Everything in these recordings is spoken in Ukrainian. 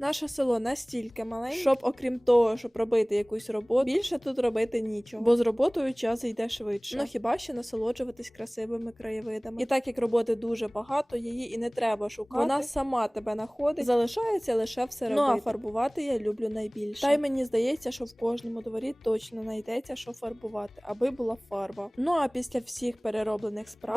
Наше село настільки маленьке, щоб окрім того, щоб робити якусь роботу, більше тут робити нічого. Бо з роботою час йде швидше. Ну хіба що насолоджуватись красивими краєвидами. І так як роботи дуже багато, її і не треба шукати. Вона сама тебе знаходить. Залишається лише все робити. Ну а фарбувати я люблю найбільше. Та й мені здається, що в кожному дворі точно знайдеться, що фарбувати, аби була фарба. Ну а після всіх перероблених справ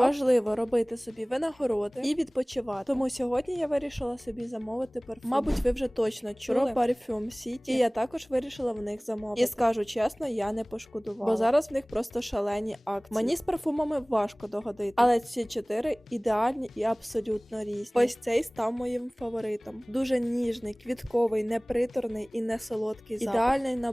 важливо робити собі винагороди і відпочивати. Тому сьогодні я вирішила собі замовити парфум. Мабуть, ви вже точно чули про Parfum City, і я також вирішила в них замовити. І скажу чесно, я не пошкодувала. Бо зараз в них просто шалені акції. Мені з парфумами важко догодити, але ці чотири ідеальні і абсолютно різні. Ось цей став моїм фаворитом. Дуже ніжний, квітковий, неприторний і не солодкий запах. Ідеальний на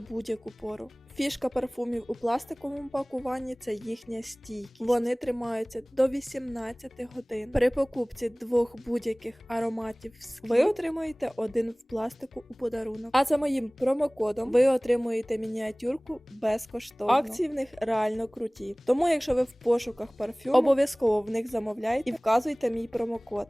будь-яку пору. Фішка парфумів у пластиковому пакуванні це їхня стійкість. Вони тримаються до 18 годин. При покупці двох будь-яких ароматів в склі ви отримуєте один в пластику у подарунок. А за моїм промокодом ви отримуєте мініатюрку безкоштовно. Акції в них реально круті. Тому, якщо ви в пошуках парфюму, обов'язково в них замовляйте і вказуйте мій промокод.